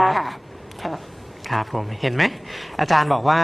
นะคะค่ะค่ะครับผมเห็นไหม อาจารย์บอกว่า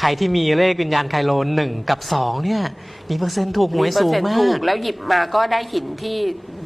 ใครที่มีเลขวิญญาณไคโลหนึ่งกับสองเนี่ยมีเปอร์เซ็นต์ถูกหวยสูงเปอร์เซ็นต์มาถูกกแล้วหยิบมาก็ได้หินที่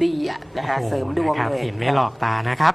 ดีอะนะคะโอ้โหเสริมดวงนะครับเลยเห็นไม่หลอกตานะครับ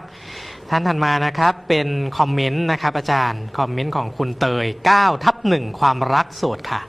ท่านถัดมานะครับเป็นคอมเมนต์นะครับอาจารย์คอมเมนต์ของคุณเตย9ทับหนึ่งความรักโสดค่ะ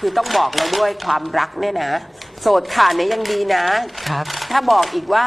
คือต้องบอกเราด้วยความรักเนี่ยนะโสดขาดเนี่ยยังดีนะครับ ถ้าบอกอีกว่า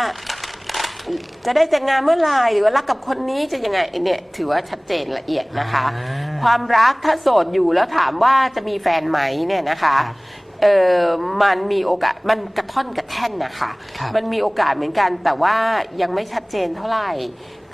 จะได้แต่งงานเมื่อไหร่หรือว่ารักกับคนนี้จะยังไงเนี่ยถือว่าชัดเจนละเอียดนะคะ อ่า ความรักถ้าโสดอยู่แล้วถามว่าจะมีแฟนไหมเนี่ยนะคะครับเออมันมีโอกาสมันกระท่อนกระแท่นนะคะ ครับ มันมีโอกาสเหมือนกันแต่ว่ายังไม่ชัดเจนเท่าไหร่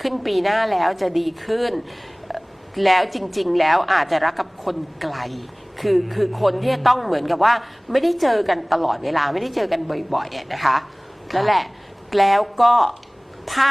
ขึ้นปีหน้าแล้วจะดีขึ้น แล้วจริง ๆ แล้วอาจจะรักกับคนไกล คือคือคนที่จะต้องเหมือนกับว่า ไม่ได้เจอกันตลอดเวลาไม่ได้เจอกันบ่อยๆอะนะคะนั่นแหละแล้วก็ ถ้า